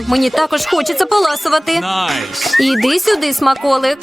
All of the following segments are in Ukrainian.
Мені також хочеться поласувати. Nice. Іди сюди, смаколик.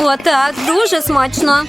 Отак, дуже смачно.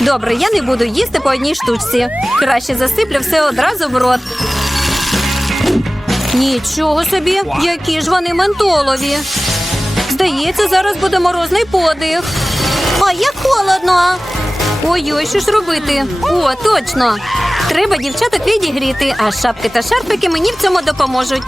Добре, я не буду їсти по одній штучці. Краще засиплю все одразу в рот. Нічого собі, які ж вони ментолові. Здається, зараз буде морозний подих. А як холодно. Ой-ой, що ж робити? О, точно. Треба дівчаток відігріти, а шапки та шарфики мені в цьому допоможуть.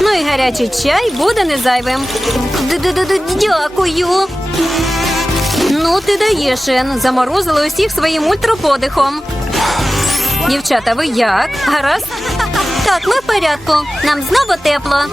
Ну і гарячий чай буде не зайвим. Дякую. Ну, ти даєш, Ен. Заморозили усіх своїм ультраподихом. Дівчата, ви як? Гаразд? Так, ми в порядку. Нам знову тепло.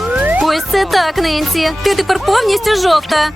Ось це так, Ненсі. Ти тепер повністю жовта.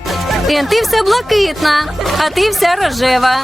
Ен, ти вся блакитна, а ти вся рожева.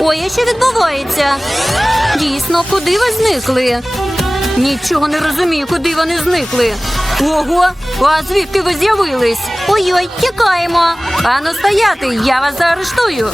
Ой, а що відбувається? Дійсно, куди ви зникли? Нічого не розумію, куди вони зникли. Ого, а звідки ви з'явились? Ой-ой, тікаємо. Ану стояти, я вас заарештую.